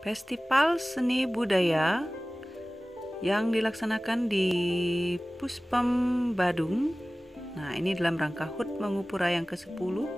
Festival Seni Budaya yang dilaksanakan di Puspem Badung. Nah, ini dalam rangka HUT Mangupura yang ke-10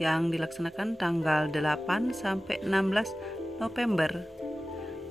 yang dilaksanakan tanggal 8 sampai 16 November.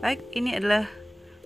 Baik, ini adalah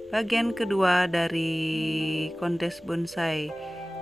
bagian kedua dari kontes bonsai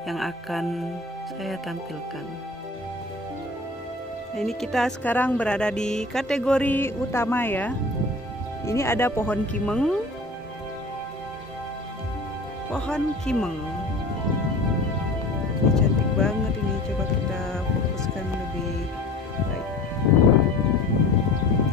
yang akan saya tampilkan. Nah, ini kita sekarang berada di kategori utama ya. Ini ada pohon kimeng. Pohon kimeng. Ini cantik banget ini. Coba kita fokuskan lebih baik.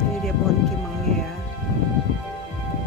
Ini dia pohon kimengnya ya.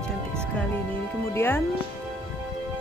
Cantik sekali ini. Kemudian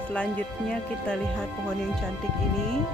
selanjutnya kita lihat pohon yang cantik ini.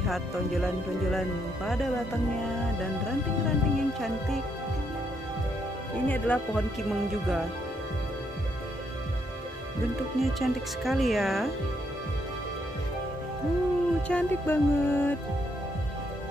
Lihat tonjolan-tonjolan pada batangnya dan ranting-ranting yang cantik. Ini adalah pohon kimeng juga. Bentuknya cantik sekali ya. Uh, cantik banget.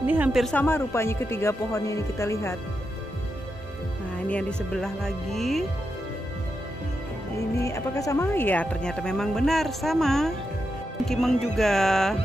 Ini hampir sama rupanya ketiga pohon ini kita lihat. Nah, ini yang di sebelah lagi. Ini apakah sama? Ya, ternyata memang benar sama. Kimeng juga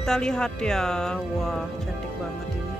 kita lihat ya. Wah cantik banget ini.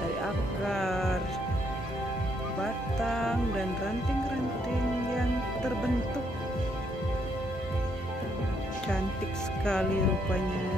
Dari akar batang dan ranting-ranting yang terbentuk. Cantik sekali rupanya.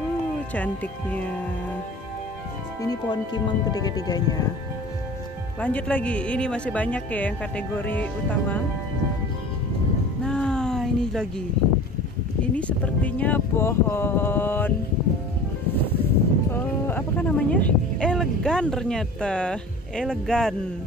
Uh cantiknya. Ini pohon kimeng ketiga-tiganya. Lanjut lagi. Ini masih banyak ya yang kategori utama. Nah ini lagi ini sepertinya pohon oh, apakah namanya? Elegan ternyata elegan.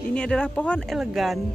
Ini adalah pohon elegan.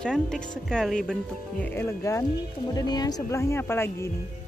Cantik sekali bentuknya elegan. Kemudian yang sebelahnya apa lagi nih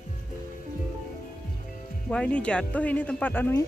wah ini jatuh ini tempat anunya.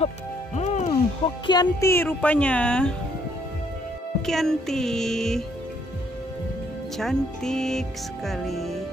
Hop hmm hokianti rupanya. Hokianti cantik sekali.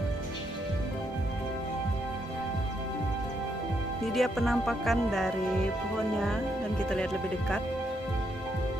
Ini dia penampakan dari pohonnya dan kita lihat lebih dekat.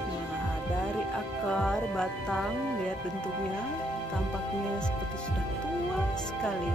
Nah, dari akar batang lihat bentuknya tampaknya seperti sudah tua sekali.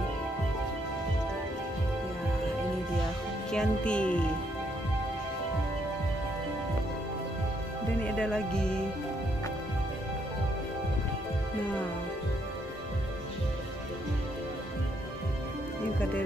Ya, ini dia Kianti. Dan ini ada lagi. Nah,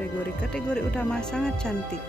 kategori kategori utama sangat cantik.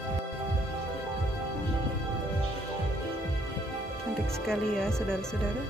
Cantik sekali ya saudara-saudara.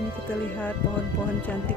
Ini kita lihat pohon-pohon cantik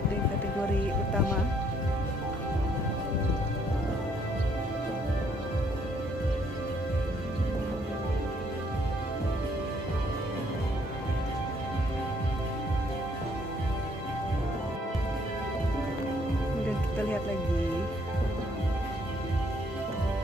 kita lihat lagi.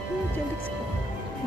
Hmm, cantik sekali.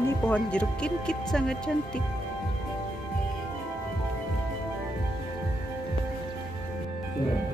Ini pohon jeruk kinkit sangat cantik. Kita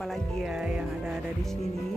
apa lagi ya yang ada-ada di sini.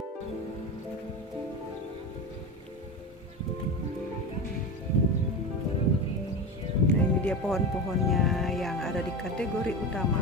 Nah, ini dia pohon-pohonnya yang ada di kategori utama.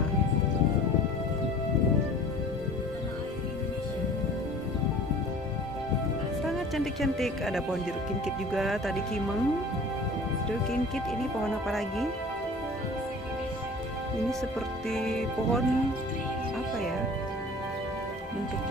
Sangat cantik-cantik. Ada pohon jeruk kinkit juga, tadi kimeng. Jeruk kinkit ini pohon apa lagi? Ini seperti pohon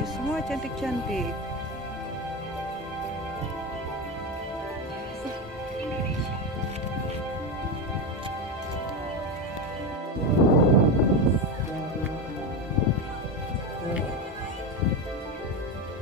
bentuknya semua cantik-cantik.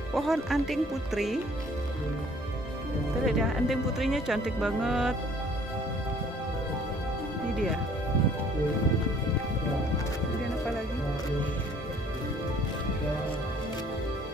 Pohon anting putri. Kita lihat ya anting putrinya cantik banget. Ini dia. Kemudian apa lagi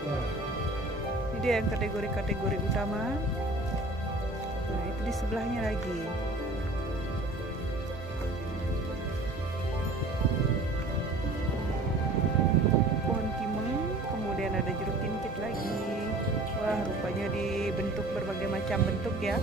ini dia yang kategori-kategori utama nah itu di sebelahnya lagi. Pohon kimeng kemudian ada jeruk kinkit lagi. Wah rupanya dibentuk berbagai macam bentuk ya.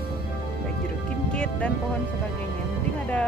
Baik jeruk kinkit dan pohon sebagainya. Mungkin ada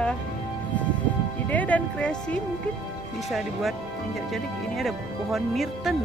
ide dan kreasi mungkin bisa dibuat. Jadi ini ada pohon mirten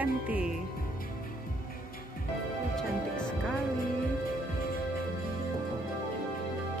Chianti oh, cantik sekali.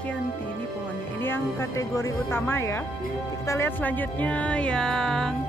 Chianti ini pohonnya. Ini yang kategori utama ya. Kita lihat selanjutnya yang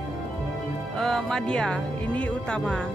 uh, Madia. Ini utama